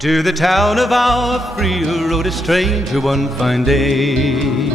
To the town of Agua Fria rode a stranger one fine day.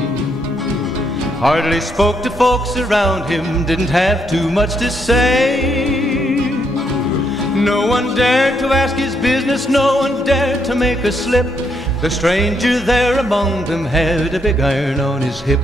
Hardly spoke to folks around him, didn't have too much to say. No one dared to ask his business, no one dared to make a slip. The stranger there among them had a big iron on his hip,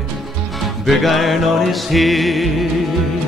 big iron on his hip.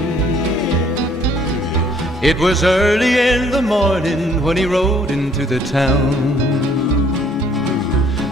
It was early in the morning when he rode into the town.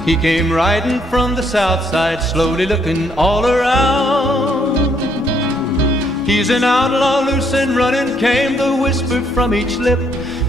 He came riding from the south side, slowly looking all around. He's an outlaw, loose and running, came the whisper from each lip.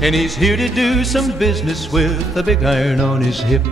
And he's here to do some business with a big iron on his hip,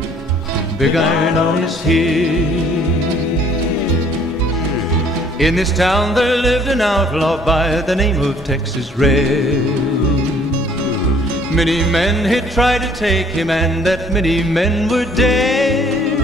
big iron on his hip. In this town there lived an outlaw by the name of Texas Red. Many men had tried to take him, and that many men were dead.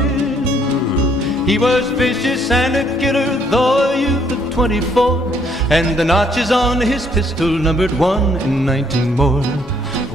He was vicious and a killer, though a youth of 24, and the notches on his pistol numbered one in 19 more.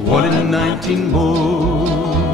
One in 19 more.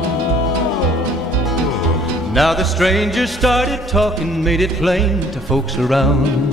Now the stranger started talking, made it plain to folks around.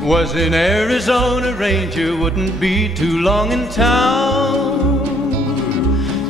Was an Arizona Ranger, wouldn't be too long in town.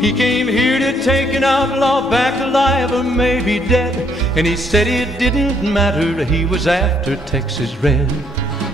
He came here to take an outlaw back alive or maybe dead. And he said it didn't matter, he was after Texas Red,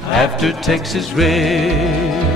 after Texas Red.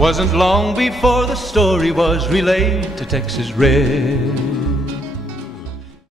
Wasn't long before the story was relayed to Texas Red.